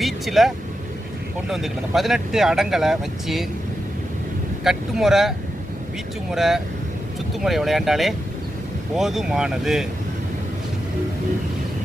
பீச்சில் கொண்டு வந்துக்கலாம் அந்த பதினெட்டு அடங்களை வச்சு கட்டுமுறை பீச்சு முறை சுத்துமுறை விளையாண்டாலே போதுமானது.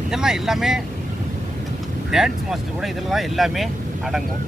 இதெல்லாம் எல்லாமே டான்ஸ் மாஸ்டர் கூட இதில் தான் எல்லாமே அடங்கும்.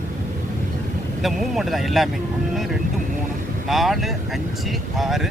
இந்த மூமெண்ட் தான் எல்லாமே. ஒன்று ரெண்டு மூணு நாலு அஞ்சு ஆறு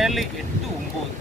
ஏழு எட்டு ஒம்பது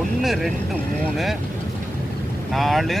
ஒன்று ரெண்டு மூணு நாலு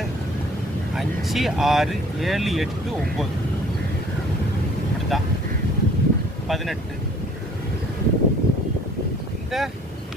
அஞ்சு ஆறு ஏழு எட்டு ஒம்பது. அப்படிதான் பதினெட்டு. இந்த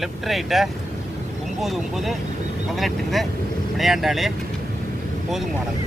லெஃப்ட் ரைட்டை ஒம்பது ஒம்பது பதினெட்டுங்க விளையாண்டாலே போதுமானது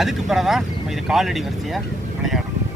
அதுக்கு பிறகு தான் நம்ம இது காலடி வரிசையாக விளையாடணும்.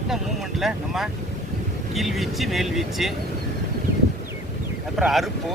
இந்த மூமெண்ட்டில் நம்ம கீழ் வீச்சு அப்புறம் அறுப்பு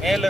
மேல்